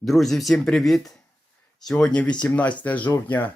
Друзі, всім привіт! Сьогодні 18 жовтня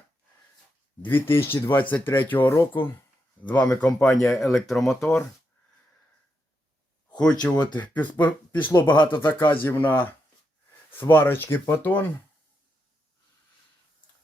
2023 року. З вами компанія Електромотор. Хочу, от пішло багато заказів на сварочки Патон.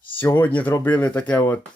Сьогодні зробили таке от,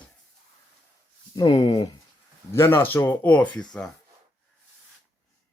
ну, для нашого офісу.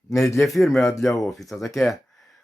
Не для фірми, а для офісу. Таке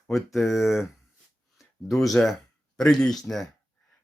от. Е- дуже прилічне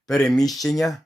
переміщення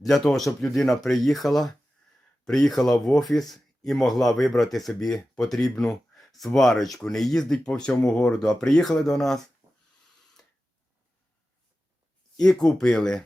для того, щоб людина приїхала, приїхала в офіс і могла вибрати собі потрібну сварочку. Не їздить по всьому городу, а приїхали до нас і купили.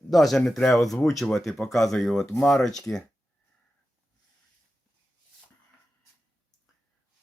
Навіть не треба озвучувати, показую от марочки.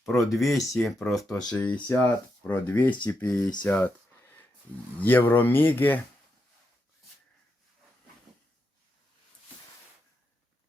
Про 200, про 160, про 250, Євроміги.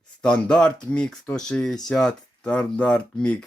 Стандарт міг 160, стандарт міг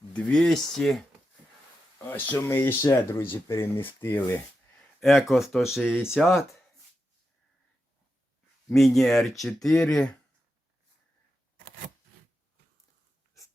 200. А що ми ще, друзі, перемістили? Еко 160, Міні R4.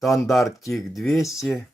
Стандарт Тік 200.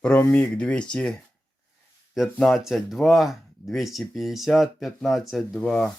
Проміг 215 2, 250 15 2.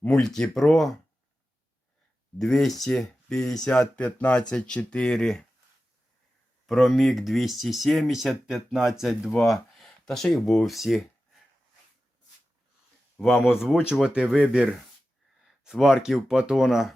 Мультипро 250 15 4. Проміг 270 15 2. Та що їх було всі. Вам озвучувати вибір сварків патона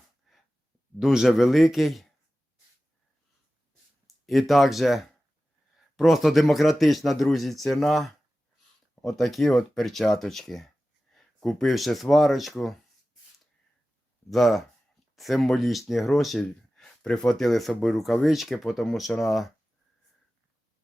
дуже великий. І також просто демократична, друзі, ціна. Отакі от перчаточки. Купивши сварочку за символічні гроші, прихватили з собою рукавички, тому що вона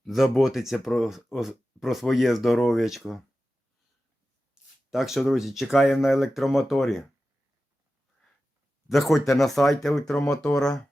заботиться про, про своє здоров'ячко. Так що, друзі, чекаємо на електромоторі. Заходьте на сайт електромотора.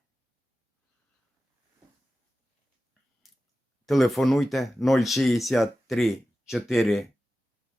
Телефонуйте 063 4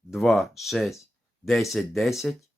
2 6 10 10.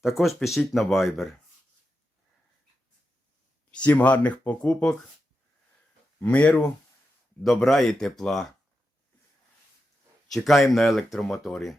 Також пишіть на Viber. Всім гарних покупок, миру, добра і тепла. Чекаємо на електромоторі.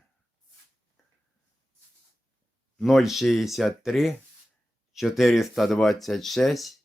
063 426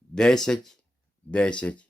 10 10.